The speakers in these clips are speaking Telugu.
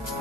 కొత్తగా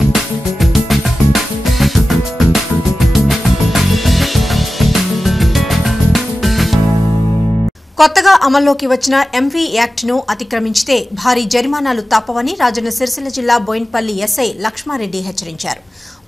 అమల్లోకి వచ్చిన ఎంవీ యాక్ట్ను అతిక్రమించితే భారీ జరిమానాలు తప్పవని రాజన్న సిరిసిల్ల జిల్లా బోయిన్పల్లి ఎస్ఐ లక్ష్మారెడ్డి హెచ్చరించారు.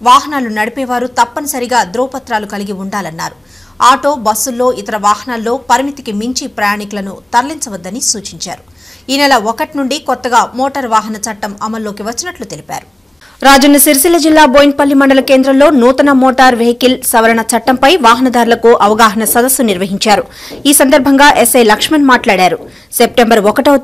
వాహనాలు నడిపేవారు తప్పనిసరిగా ధ్రువపత్రాలు కలిగి ఉండాలన్నారు. ఆటో బస్సుల్లో ఇతర వాహనాల్లో పరిమితికి మించి ప్రయాణికులను తరలించవద్దని సూచించారు. ఈ నెల ఒకటి నుండి కొత్తగా మోటార్ వాహన చట్టం అమల్లోకి వచ్చినట్లు తెలిపారు. రాజన్న సిరిసిల్ల జిల్లా బోయిన్పల్లి మండల కేంద్రంలో నూతన మోటార్ వెహికల్ సవరణ చట్టంపై వాహనదారులకు అవగాహన సదస్సు నిర్వహించారు. ఈ సందర్భంగా ఎస్ఐ లక్ష్మణ్ మాట్లాడారు. సెప్టెంబర్ ఒకటవ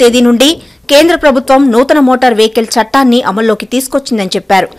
తేదీ నుండి కేంద్ర ప్రభుత్వం నూతన మోటార్ వెహికల్ చట్టాన్ని అమల్లోకి తీసుకొచ్చిందని చెప్పారు.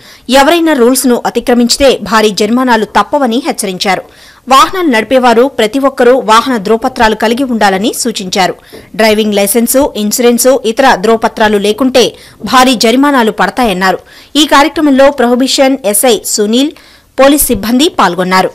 ఎవరైనా రూల్స్ను అతిక్రమించితే భారీ జరిమానాలు తప్పవని హెచ్చరించారు. వాహనాలు నడిపేవారు ప్రతి ఒక్కరూ వాహన ధ్రువపత్రాలు కలిగి ఉండాలని సూచించారు. డ్రైవింగ్ లైసెన్సు ఇన్సూరెన్సు ఇతర ధ్రువపత్రాలు లేకుంటే భారీ జరిమానాలు పడతాయన్నారు. ఈ కార్యక్రమంలో ప్రొహిబిషన్ ఎస్ఐ సునీల్ పోలీస్ సిబ్బంది పాల్గొన్నారు.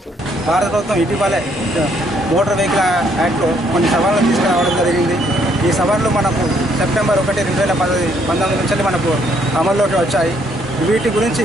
భారత ప్రభుత్వం ఇటీవలే మోటార్ వెహికల్ యాక్ట్లో కొన్ని సవరణలు తీసుకురావడం జరిగింది. ఈ సవరణలు మనకు సెప్టెంబర్ ఒకటి రెండు వేల పది పంతొమ్మిది నుంచి మనకు అమల్లోకి వచ్చాయి. వీటి గురించి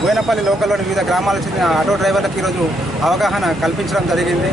బోయినపల్లి లోకల్లోని వివిధ గ్రామాలకు చెందిన ఆటో డ్రైవర్లకు ఈరోజు అవగాహన కల్పించడం జరిగింది.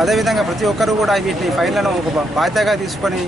అదేవిధంగా ప్రతి ఒక్కరు కూడా వీటిని ఫైళ్ళను ఒక బాధ్యతగా తీసుకొని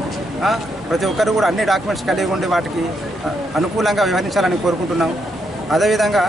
ప్రతి ఒక్కరు కూడా అన్ని డాక్యుమెంట్స్ కలిగి ఉండి వాటికి అనుకూలంగా వ్యవహరించాలని కోరుకుంటున్నాం. అదేవిధంగా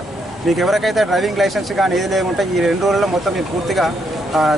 మీకు ఎవరికైతే డ్రైవింగ్ లైసెన్స్ కానీ ఏది లేకుంటే ఈ రెండు రోజుల్లో మొత్తం మీరు పూర్తిగా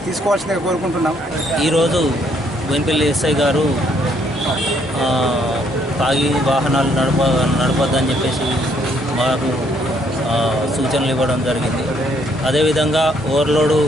తీసుకోవాల్సిందిగా కోరుకుంటున్నాం. ఈరోజు బోయినపల్లి ఎస్ఐ గారు తాగి వాహనాలు నడప నడపద్దని చెప్పేసి మాకు సూచనలు ఇవ్వడం జరిగింది. అదేవిధంగా ఓవర్లోడు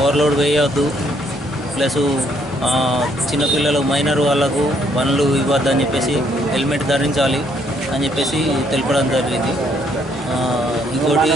ఓవర్లోడ్ వేయొద్దు. ప్లస్ చిన్నపిల్లలు మైనర్ వాళ్ళకు బండ్లు ఇవ్వద్దని చెప్పేసి హెల్మెట్ ధరించాలి అని చెప్పేసి తెలపడం జరిగింది. ఇంకోటి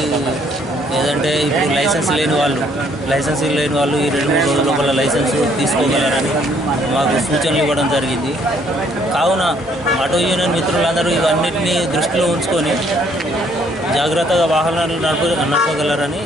లేదంటే ఇప్పుడు లైసెన్స్ లేని వాళ్ళు లైసెన్స్ లేని వాళ్ళు ఈ రెండు మూడు రోజుల లోపల లైసెన్స్ తీసుకోగలరని మాకు సూచనలు ఇవ్వడం జరిగింది. కావున ఆటో యూనియన్ మిత్రులందరూ ఇవన్నిటిని దృష్టిలో ఉంచుకొని జాగ్రత్తగా వాహనాలు నడప నడపగలరని